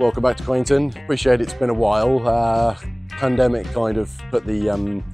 welcome back to Quainton. Appreciate it's been a while. Uh, pandemic kind of put the um,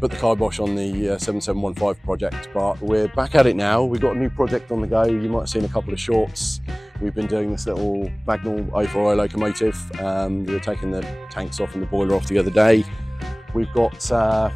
put the kibosh on the uh, 7715 project, but we're back at it now. We've got a new project on the go. You might have seen a couple of shorts. We've been doing this little Bagnall O4O locomotive. Um, we were taking the tanks off and the boiler off the other day. We've got uh,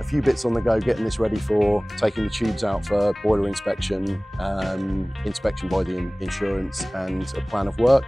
a few bits on the go getting this ready for taking the tubes out for boiler inspection, um, inspection by the insurance and a plan of work.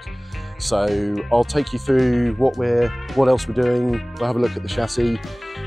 So I'll take you through what we're, what else we're doing, we'll have a look at the chassis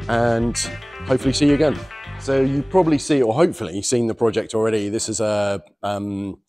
and hopefully see you again. So you probably see, or hopefully seen the project already. This is a, um,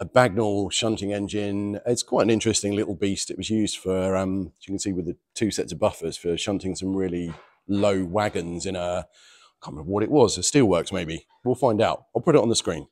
a Bagnall shunting engine. It's quite an interesting little beast. It was used for, um, as you can see with the two sets of buffers for shunting some really low wagons in a, I can't remember what it was, a steelworks maybe. We'll find out. I'll put it on the screen.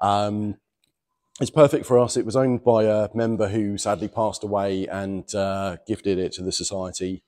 Um, it's perfect for us. It was owned by a member who sadly passed away and uh, gifted it to the society.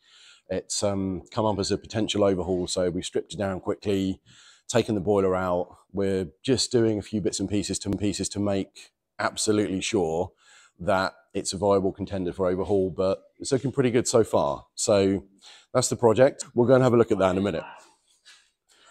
It's um, come up as a potential overhaul, so we stripped it down quickly, taken the boiler out. We're just doing a few bits and pieces to pieces to make absolutely sure that it's a viable contender for overhaul, but it's looking pretty good so far. So that's the project. We'll go and have a look at that in a minute.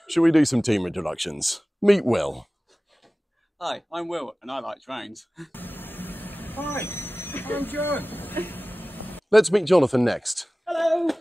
Should we do some team introductions? Meet Will. Hi, I'm Will and I like trains. Hi, I'm John. Let's meet Jonathan next. Hello.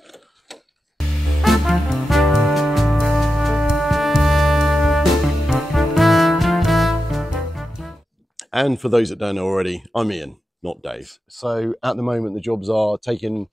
And for those that don't know already, I'm Ian, not Dave. So at the moment, the jobs are taking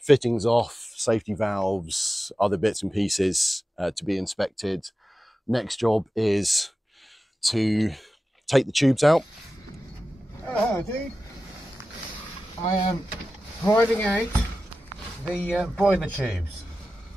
fittings off, safety valves, other bits and pieces uh, to be inspected. Next job is to take the tubes out. Oh, dude. I am grinding out the uh, boiler tubes,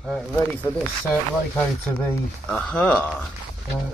uh, ready for this uh, loco to be. Aha. Uh,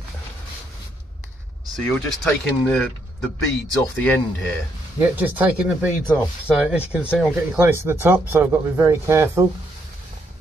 so you're just taking the the beads off the end here. Yeah, just taking the beads off. So as you can see, I'm getting close to the top, so I've got to be very careful.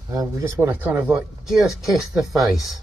Uh, we just want to kind of like just kiss the face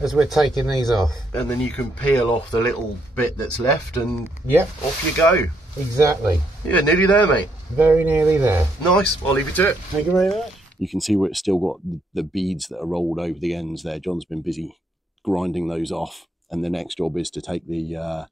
as we're taking these off. And then you can peel off the little bit that's left and Yep, off you go. exactly. Yeah, nearly there, mate. Very nearly there. Nice. I'll leave you to it. Thank you very much. You can see where it's still got the beads that are rolled over the ends there. John's been busy grinding those off. And the next job is to take the uh,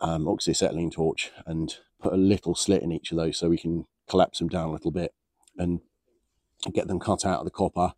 um, oxyacetylene torch and put a little slit in each of those so we can collapse them down a little bit and get them cut out of the copper.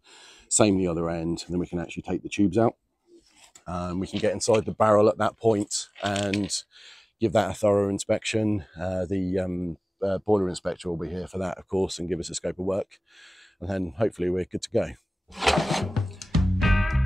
Same the other end, and then we can actually take the tubes out. Um, we can get inside the barrel at that point and give that a thorough inspection. Uh, the um, uh, boiler inspector will be here for that, of course, and give us a scope of work. And then hopefully we're good to go.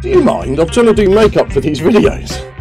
Do you mind? I'm trying to do makeup for these videos.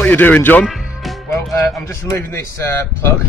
What are you doing, John? Well, uh, I'm just removing this uh, plug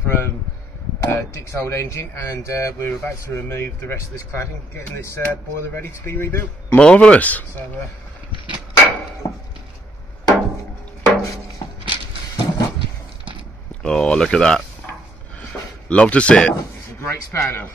from uh, Dick's old engine, and uh, we're about to remove the rest of this cladding, getting this uh, boiler ready to be rebuilt. Marvellous. So, uh, Oh, look at that. Love to see it. it's a great spanner.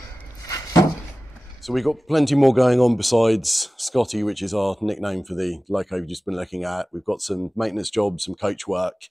So we've got plenty more going on besides Scotty, which is our nickname for the loco we've just been looking at. We've got some maintenance jobs, some coach work,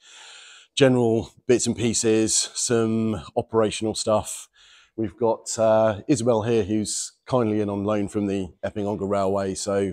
general bits and pieces, some operational stuff. We've got uh, Isabel here, who's kindly in on loan from the Epping Ongar Railway. So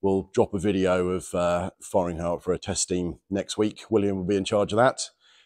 we'll drop a video of uh, firing her up for a test team next week. William will be in charge of that,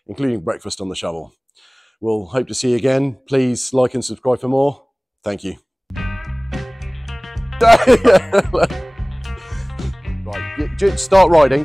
including breakfast on the shovel. We'll hope to see you again. Please like and subscribe for more. Thank you. right, j- j- start riding.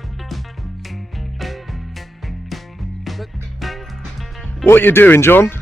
What you doing, John?